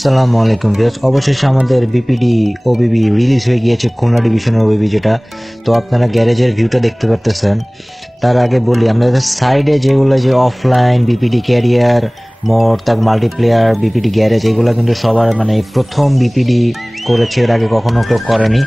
আসসালামু আলাইকুম ভিউয়ার্স। অবশেষে আমাদের বিপিডি ওবিবি রিলিজ হয়ে গিয়েছে, খুলনা ডিভিশনের ওবিবি যেটা। তো আপনারা গ্যারেজের ভিউটা দেখতে পারতেছেন। তার আগে বলি, আমাদের সাইডে যেগুলো যে অফলাইন বিপিডি ক্যারিয়ার মোড তার মাল্টিপ্লেয়ার বিপিডি গ্যারেজ এগুলো কিন্তু সবার মানে প্রথম বিপিডি করেছে, এর আগে কখনো কেউ করেনি।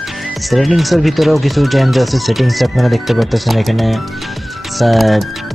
সেটিংসের ভিতরেও কিছু চেঞ্জ আছে সেটিংস আপনারা দেখতে পারতেছেন এখানে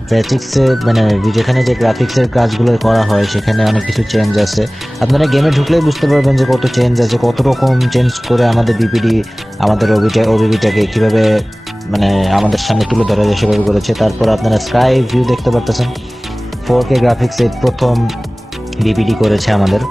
গ্রাফিক্সে মানে যেখানে যে গ্রাফিক্সের কাজগুলো করা হয়, সেখানে অনেক কিছু চেঞ্জ আছে। আপনারা গেমে ঢুকলেই বুঝতে পারবেন যে কত চেঞ্জ আছে, কত রকম চেঞ্জ করে আমাদের বিপিডি আমাদের ওবিটা ওবিবিটাকে কীভাবে মানে আমাদের সামনে তুলে ধরা যায়, সেভাবে করেছে। তারপর আপনারা স্কাই ভিউ দেখতে পারতেছেন। ফোর কে গ্রাফিক্সে প্রথম বিপিডি করেছে আমাদের।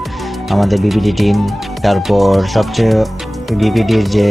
আমাদের বিপিডি টিম তারপর সবচেয়ে বিপিডির যে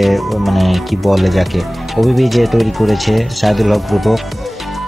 মানে কি বলে যাকে ওবিবি যে তৈরি করেছে, সাইদুল হক রূপক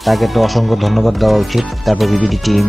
তাকে তো অসংখ্য ধন্যবাদ দেওয়া উচিত। তারপর বিবিডি টিম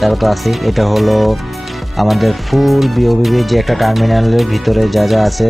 তারা তো আছে এটা হলো আমাদের ফুল বিওবিবি যে একটা টার্মিনালের ভিতরে যা যা আছে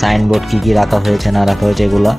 সাইনবোর্ড কি কি রাখা হয়েছে, না রাখা হয়েছে, এগুলা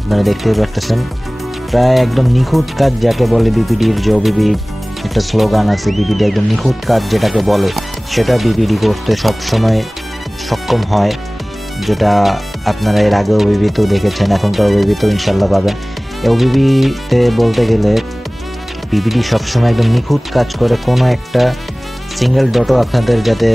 আপনারা দেখতেই পারতেছেন। প্রায় একদম নিখুঁত কাজ যাকে বলে বিপিডির যে ওবিবি একটা স্লোগান আছে বিপিডি একদম নিখুঁত কাজ যেটাকে বলে। সেটা বিপিডি করতে সব সময় সক্ষম হয়, যেটা আপনারা এর আগে ওবিবিতেও দেখেছেন, এখনকার ওবিবিতেও ইনশাল্লাহ পাবেন। ওবিবিতে বলতে গেলে বিবিডি সবসময় একদম নিখুঁত কাজ করে, কোনো একটা সিঙ্গেল ডটও আপনাদের যাতে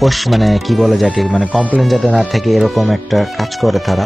কোষ মানে কি বলে যাকে মানে কমপ্লেন যাতে না থাকে, এরকম একটা কাজ করে তারা।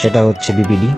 সেটা হচ্ছে বিবিডি।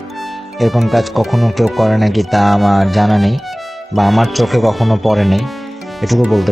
এরকম কাজ কখনো কেউ করে নাকি তা আমার জানা নেই। বা আমার চোখে কখনো পড়ে নেই এটুকু বলতে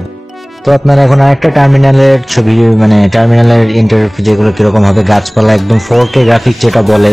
তো আপনারা এখন আরেকটা টার্মিনালের ছবি মানে টার্মিনালের ইন্টার যেগুলো কীরকম হবে, গাছপালা একদম ফোর কে গ্রাফিক যেটা বলে,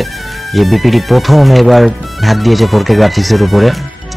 যে বিপিডি প্রথম এবার হাত দিয়েছে ফোর কে গ্রাফিক্সের উপরে,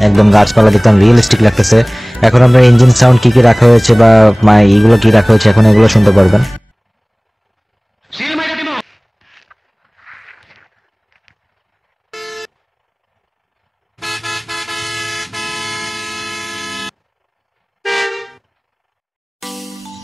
একদম গাছপালা দেখতাম রিয়েলিস্টিক লাগতেছে। এখন আপনার ইঞ্জিন সাউন্ড কি কি রাখা হয়েছে বা এইগুলো কি রাখা হয়েছে, এখন এগুলো শুনতে পারবেন।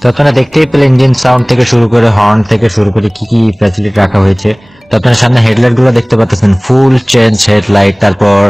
তো আপনারা দেখতেই পেলেন ইঞ্জিন সাউন্ড থেকে শুরু করে হর্ন থেকে শুরু করে কি কি ফ্যাসিলিটি রাখা হয়েছে। তো আপনারা সামনে হেডলাইটগুলো দেখতে পাচ্ছেন ফুল চেঞ্জ হেডলাইট তারপর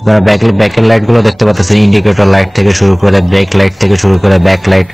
আপনারা ব্যাক ব্যাকের লাইটগুলো দেখতে পাচ্ছেন ইন্ডিকেটর লাইট থেকে শুরু করে ব্রেক লাইট থেকে শুরু করে ব্যাক লাইট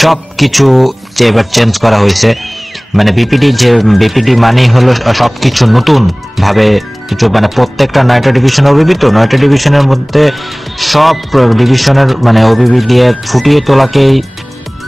সব কিছু এবার চেঞ্জ করা হয়েছে। মানে বিপিডি যে বিপিডি মানেই হলো সবকিছু নতুন ভাবে কিছু মানে প্রত্যেকটা নয়টা ডিভিশন ওবিবি তো নয়টা ডিভিশনের মধ্যে সব ডিভিশনের মানে ওবিবি দিয়ে ফুটিয়ে তোলাকেই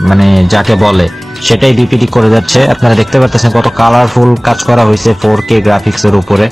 মানে যাকে বলে, সেটাই বিপিডি করে যাচ্ছে। আপনারা দেখতে পাচ্ছেন কত কালারফুল কাজ করা হয়েছে ফোর কে গ্রাফিক্স এর উপরে।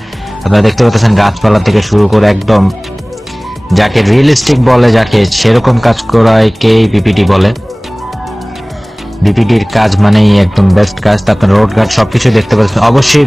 আপনারা দেখতে পাচ্ছেন গাছপালা থেকে শুরু করে একদম যাকে রিয়েলিস্টিক বলে, যাকে সেরকম কাজ করায় কে বিপিডি বলে। বিপিডির কাজ মানেই একদম বেস্ট কাজ। আপনার রোড গার্ড সবকিছু দেখতে পাচ্ছেন অবশ্যই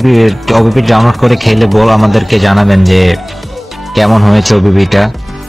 ওবিপি ডাউনলোড করে খেলে বল আমাদেরকে জানাবেন যে কেমন হয়েছে ওবিপিটা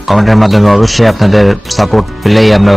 কমেন্টের মাধ্যমে অবশ্যই আপনাদের সাপোর্ট পেলেই আমরা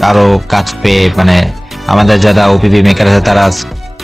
আরও কাজ পেয়ে মানে আমাদের যারা ওপিপি মেকার আছে, তারা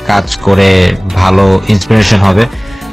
কাজ করে ভালো ইন্সপিরেশন হবে।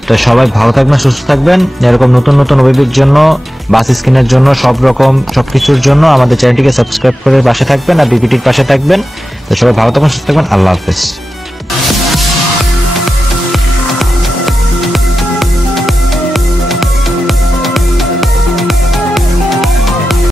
তো সবাই ভালো থাকবেন, সুস্থ থাকবেন। এরকম নতুন নতুন ওপিপির জন্য, বাস স্ক্রিনের জন্য, সব রকম সবকিছুর জন্য আমাদের চ্যানেলটিকে সাবস্ক্রাইব করে পাশে থাকবেন আর বিপিটির পাশে থাকবেন। তো সবাই ভালো থাকবেন, সুস্থ থাকবেন। আল্লাহ হাফেজ।